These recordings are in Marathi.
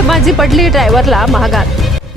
स्टंटबाजी पडली ड्रायव्हरला महागात.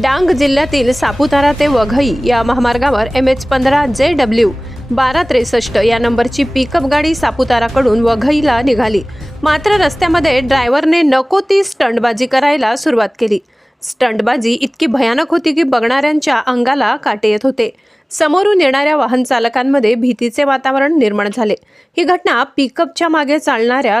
डांग जिल्ह्यातील सापुतारा ते वघई या महामार्गावर एम एच पंधरा जे डब्ल्यू बारा त्रेसष्ट या नंबरची पिकअप गाडी सापुताराकडून वघईला निघाली. मात्र रस्त्यामध्ये ड्रायव्हरने नको ती स्टंटबाजी करायला सुरुवात केली. स्टंटबाजी इतकी भयानक होती की बघणाऱ्यांच्या अंगाला काटे येत होते. समोरून येणाऱ्या वाहन चालकांमध्ये भीतीचे वातावरण निर्माण झाले. ही घटना पिकअपच्या मागे चालणाऱ्या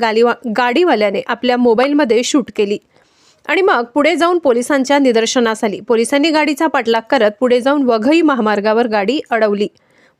गालीवा गाडीवाल्याने आपल्या मोबाईलमध्ये शूट केली. आणि मग पुढे जाऊन पोलिसांच्या निदर्शनास आली पोलिसांनी गाडीचा पाठलाग करत पुढे जाऊन वघई महामार्गावर गाडी अडवली.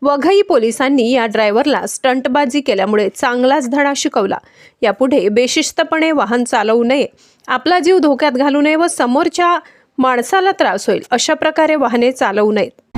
वघई पोलिसांनी या ड्रायव्हरला स्टंटबाजी केल्यामुळे चांगलाच धडा शिकवला. यापुढे बेशिस्तपणे वाहन चालवू नये आपला जीव धोक्यात घालू नये व समोरच्या माणसाला त्रास होईल अशा प्रकारे वाहने चालवू नयेत.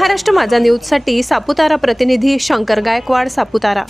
महाराष्ट्र माझा न्यूजसाठी सापुतारा प्रतिनिधी शंकर गायकवाड सापुतारा.